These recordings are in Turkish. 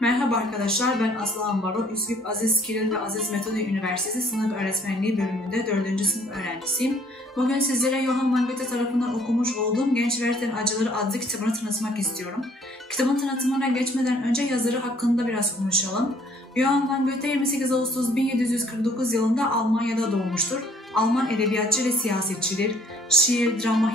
Merhaba arkadaşlar, ben Aslan Baro. Üsküp Aziz Kiril ve Aziz Metodi Üniversitesi Sınıf Öğretmenliği bölümünde 4. sınıf öğrencisiyim. Bugün sizlere Johann van Goethe tarafından okumuş olduğum Genç Werther'in Acıları adlı kitabını tanıtmak istiyorum. Kitabın tanıtımına geçmeden önce yazarı hakkında biraz konuşalım. Johann van Goethe 28 Ağustos 1749 yılında Almanya'da doğmuştur. Alman edebiyatçı ve siyasetçidir. Şiir, drama,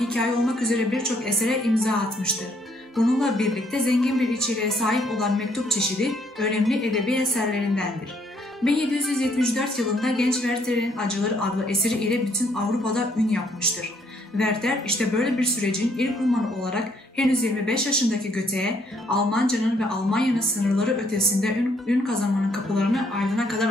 hikaye olmak üzere birçok esere imza atmıştır. Bununla birlikte zengin bir içeriğe sahip olan mektup çeşidi önemli edebi eserlerindendir. 1774 yılında Genç Werther'in Acıları adlı eseri ile bütün Avrupa'da ün yapmıştır. Werther işte böyle bir sürecin ilk romanı olarak henüz 25 yaşındaki Goethe'ye Almanca'nın ve Almanya'nın sınırları ötesinde ün, ün kazanmanın kapılarını ardına kadar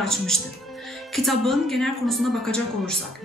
açmıştır. Kitabın genel konusuna bakacak olursak,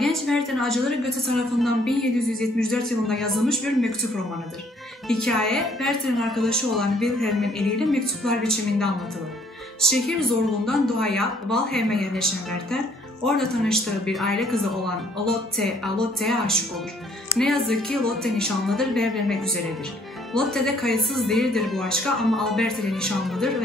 Genç Werther'in Acıları Goethe tarafından 1774 yılında yazılmış bir mektup romanıdır. Hikaye, Werther'in arkadaşı olan Wilhelm'in eliyle mektuplar biçiminde anlatılır. Şehir zorluğundan doğaya, Valheim'e yerleşen Werther, orada tanıştığı bir aile kızı olan Lotte, Lotte'ye aşık olur. Ne yazık ki Lotte nişanlıdır ve evlenmek üzeredir. Lotte de kayıtsız değildir bu aşka ama Albert ile nişanlıdır ve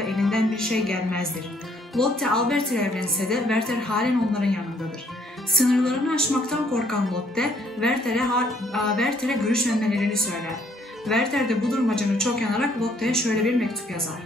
elinden bir şey gelmezdir. Lotte Albert ile evlense de Werther halen onların yanındadır. Sınırlarını aşmaktan korkan Lotte, Werther'e Werther'e görüşmemelerini söyler. Werther de bu duruma canı çok yanarak Lotte'ye şöyle bir mektup yazar.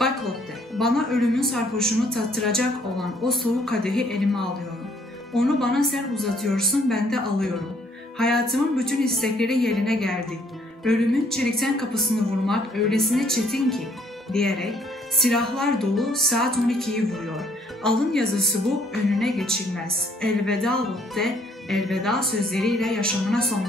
Bak Lotte, bana ölümün sarhoşunu tattıracak olan o soğuk kadehi elime alıyorum. Onu bana sen uzatıyorsun, ben de alıyorum. Hayatımın bütün istekleri yerine geldi. Ölümün çelikten kapısını vurmak öylesine çetin ki, diyerek silahlar dolu saat 12'yi vuruyor. Alın yazısı bu, önüne geçilmez. Elveda Lotte, elveda sözleriyle yaşamına son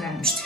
vermiştir.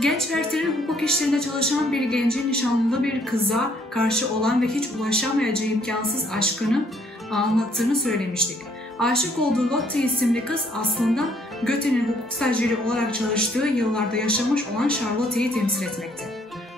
Genç Werther'in hukuk işlerinde çalışan bir gencin nişanlı bir kıza karşı olan ve hiç ulaşamayacağı imkansız aşkını anlattığını söylemiştik. Aşık olduğu Lotte isimli kız aslında Goethe'nin hukuk stajyeri olarak çalıştığı yıllarda yaşamış olan Charlotte'yi temsil etmekte.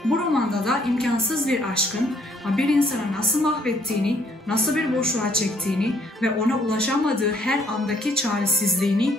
Bu romanda da imkansız bir aşkın bir insanı nasıl mahvettiğini, nasıl bir boşluğa çektiğini ve ona ulaşamadığı her andaki çaresizliğini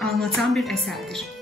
anlatan bir eserdir.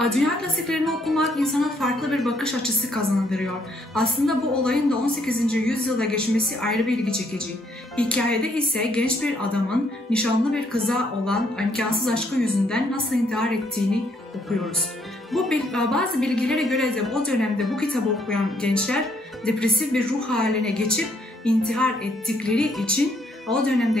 Dünya klasiklerini okumak insana farklı bir bakış açısı kazandırıyor. Aslında bu olayın da 18. yüzyılda geçmesi ayrı bir ilgi çekici. Hikayede ise genç bir adamın nişanlı bir kıza olan imkansız aşkı yüzünden nasıl intihar ettiğini okuyoruz. Bu bazı bilgilere göre de o dönemde bu kitabı okuyan gençler depresif bir ruh haline geçip intihar ettikleri için o dönemde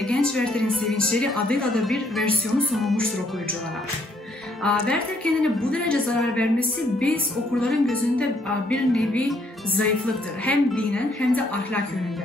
genç Werther'in sevinçleri adıyla da bir versiyonu sunulmuştur okuyuculara. Werther kendine bu derece zarar vermesi biz okurların gözünde bir nevi zayıflıktır. Hem dinen hem de ahlak yönünde.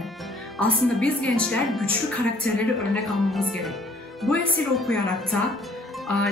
Aslında biz gençler güçlü karakterleri örnek almamız gerek. Bu eseri okuyarak da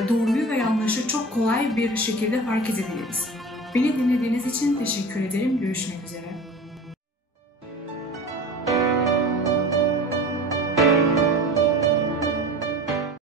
doğruyu ve yanlışı çok kolay bir şekilde fark edebiliriz. Beni dinlediğiniz için teşekkür ederim. Görüşmek üzere.